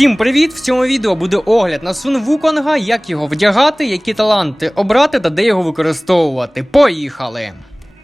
Всім привіт! В цьому відео буде огляд на Сун Вуконга, як його вдягати, які таланти обрати та де його використовувати. Поїхали!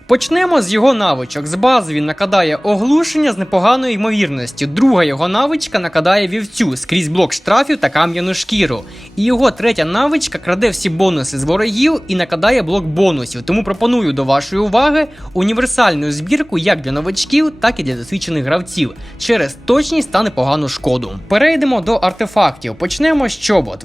Почнемо з його навичок. З бази він накладає оглушення з непоганою ймовірністю. Друга його навичка накладає вівцю скрізь блок штрафів та кам'яну шкіру. І його третя навичка краде всі бонуси з ворогів і накладає блок бонусів. Тому пропоную до вашої уваги універсальну збірку як для новачків, так і для досвідчених гравців через точність та непогану шкоду. Перейдемо до артефактів. Почнемо з чобот.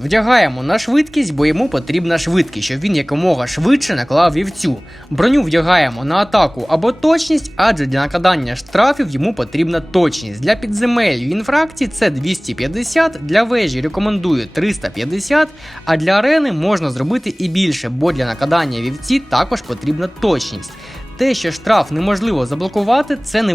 Вдягаємо на швидкість, бо йому потрібна швидкість, щоб він якомога швидше наклав вівцю. Броню вдягаємо на атаку або точність, адже для накладання штрафів йому потрібна точність. Для підземель в інфракції це 250, для вежі рекомендую 350, а для арени можна зробити і більше, бо для накладання вівці також потрібна точність. Те, що штраф неможливо заблокувати, це не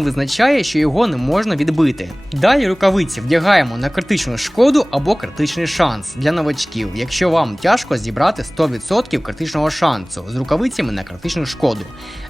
визначає, що його не можна відбити. Далі рукавиці вдягаємо на критичну шкоду або критичний шанс для новачків, якщо вам тяжко зібрати 100% критичного шансу з рукавицями на критичну шкоду.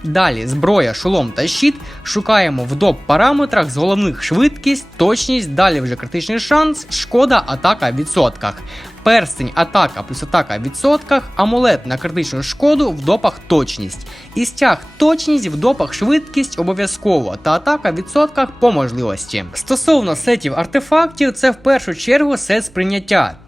Далі зброя, шолом та щит шукаємо в доп параметрах з головних швидкість, точність, далі вже критичний шанс, шкода, атака в відсотках. Перстень атака плюс атака в відсотках, амулет на критичну шкоду в допах точність. І стяг точність в допах швидкість обов'язково та атака в відсотках по можливості. Стосовно сетів артефактів, це в першу чергу сет сприйняття,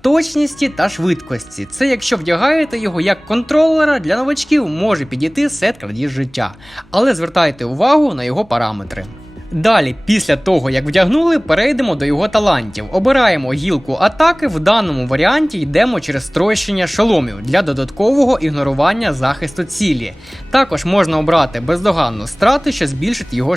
точності та швидкості. Це якщо вдягаєте його як контролера, для новачків може підійти сет крадіж життя. Але звертайте увагу на його параметри. Далі, після того, як вдягнули, перейдемо до його талантів. Обираємо гілку атаки. В даному варіанті йдемо через стройщення шоломів для додаткового ігнорування захисту цілі. Також можна обрати бездоганну страту, що збільшить його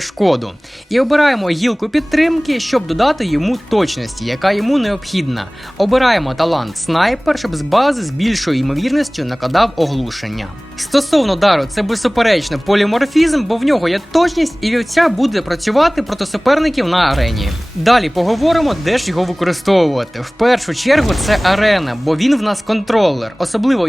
шкоду. І обираємо гілку підтримки, щоб додати йому точності, яка йому необхідна. Обираємо талант снайпер, щоб з бази з більшою ймовірністю накладав оглушення. Стосовно дару, це безсуперечно поліморфізм, бо в нього є точність і вівця буде працювати проти суперників на арені. Далі поговоримо, де ж його використовувати. В першу чергу це арена, бо він в нас контролер. Особливо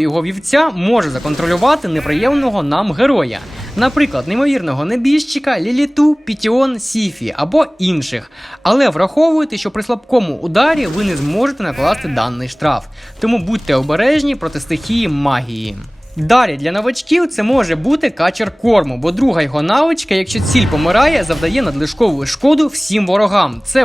його вівця може законтролювати неприємного нам героя. Наприклад, неймовірного небіжчика, ліліту, пітіон, сіфі або інших. Але враховуйте, що при слабкому ударі ви не зможете накласти даний штраф. Тому будьте обережні проти стихії магії. Далі для новачків це може бути качер корму, бо друга його навичка, якщо ціль помирає, завдає надлишкову шкоду всім ворогам. Це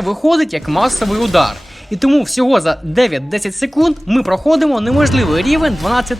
виходить як масовий удар. І тому всього за 9-10 секунд ми проходимо неможливий рівень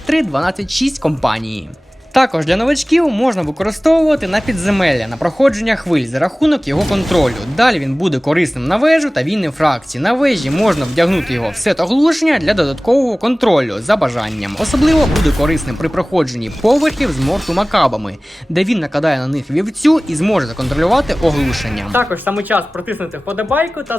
12-3-12-6 компанії. Також для новачків можна використовувати на підземелля на проходження хвиль за рахунок його контролю. Далі він буде корисним на вежу та війни фракції. На вежі можна вдягнути його в сет оглушення для додаткового контролю за бажанням. Особливо буде корисним при проходженні поверхів з морту-макабами, де він накладає на них вівцю і зможе законтролювати оглушення. Також саме час протиснути вподобайку та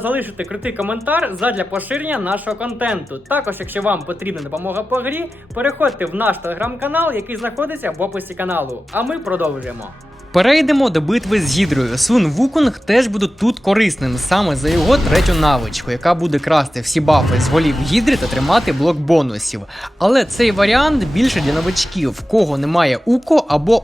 залишити крутий коментар задля поширення нашого контенту. Також, якщо вам потрібна допомога по грі, переходьте в наш телеграм-канал, який знаходиться в описі каналу. А ми продовжуємо. Перейдемо до битви з гідрою. Сун Вуконг теж буде тут корисним саме за його третю навичку, яка буде красти всі бафи з голів гідри та тримати блок бонусів. Але цей варіант більше для новачків, в кого немає уко або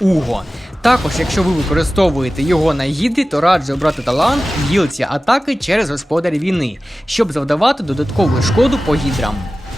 уго. Також, якщо ви використовуєте його на гідрі, то раджу обрати талант в гілці атаки через господаря війни, щоб завдавати додаткову шкоду по гідрам.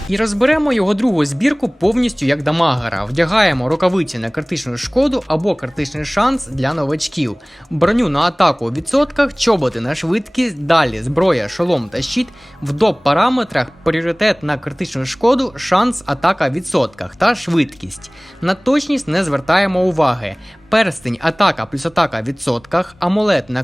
І розберемо його другу збірку повністю як дамагера. Вдягаємо рукавиці на критичну шкоду або критичний шанс для новачків, броню на атаку у відсотках, чоботи на швидкість, далі зброя, шолом та щит, в доп параметрах пріоритет на критичну шкоду, шанс атака в відсотках та швидкість. На точність не звертаємо уваги. Перстень атака плюс атака в відсотках, амулет на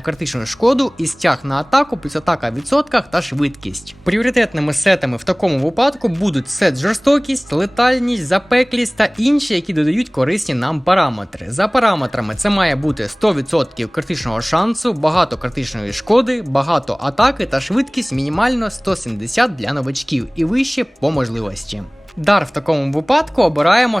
критичну шкоду і стяг на атаку плюс атака в відсотках та швидкість. Пріоритетними сетами в такому випадку будуть сет жорстокість, летальність, запеклість та інші, які додають корисні нам параметри. За параметрами це має бути 100% критичного шансу, багато критичної шкоди, багато атаки та швидкість мінімально 170 для новачків і вище по можливості. Дар в такому випадку обираємо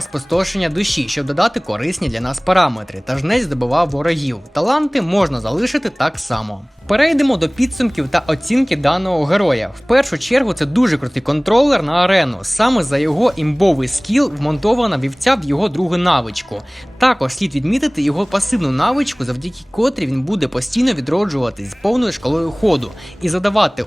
спустошення душі, щоб додати корисні для нас параметри, та жнець здобував ворогів. Таланти можна залишити так само. Перейдемо до підсумків та оцінки даного героя. В першу чергу це дуже крутий контролер на арену. Саме за його імбовий скіл вмонтована вівця в його другу навичку. Також слід відмітити його пасивну навичку, завдяки котрій він буде постійно відроджуватись з повною шкалою ходу і задавати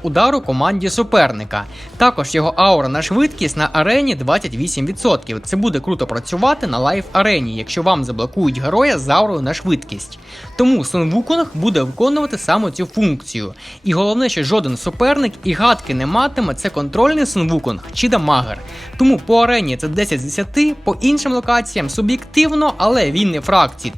удару команді суперника. Також його аура на швидкість на арені 28%. Це буде круто працювати на лайф арені, якщо вам заблокують героя з аурою на швидкість. Тому Sun Wukong буде виконувати саме цю функцію. І головне, що жоден суперник і гадки не матиме, це контрольний Sun Wukong чи дамагер. Тому по арені це 10 з 10, по іншим локаціям суб'єктивно, але вільні фракції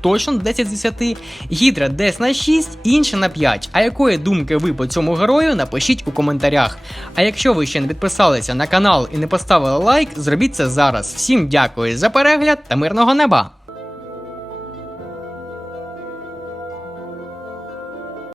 точно 10 з 10, гідра десь на 6, інше на 5. А якої думки ви по цьому герою, напишіть у коментарях. А якщо ви ще не підписалися на канал і не поставили лайк, зробіть це зараз. Всім дякую за перегляд та мирного неба!